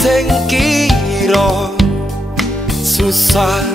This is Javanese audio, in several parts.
sing kira susah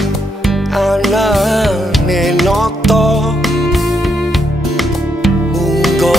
ana menoto munggo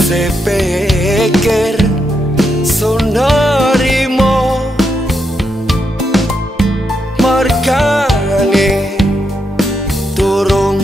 Puse pikir sonarimo markane turung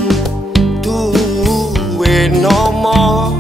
duwe nomo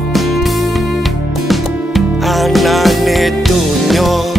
anane dunyo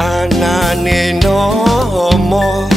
anane nomo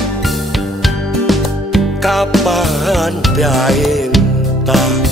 kapan biayen tak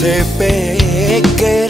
Use pikir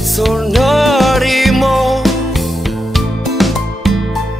Sonarimo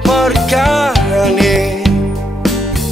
Markane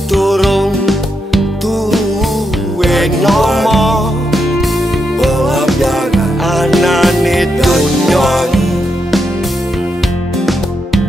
Turung Duwe nomo Bolam jangan Anane dunyong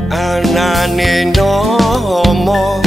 Anane nomo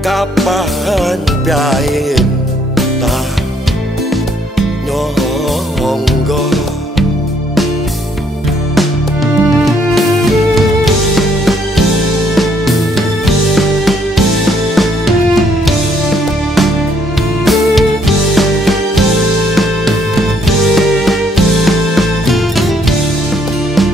Kapan biayen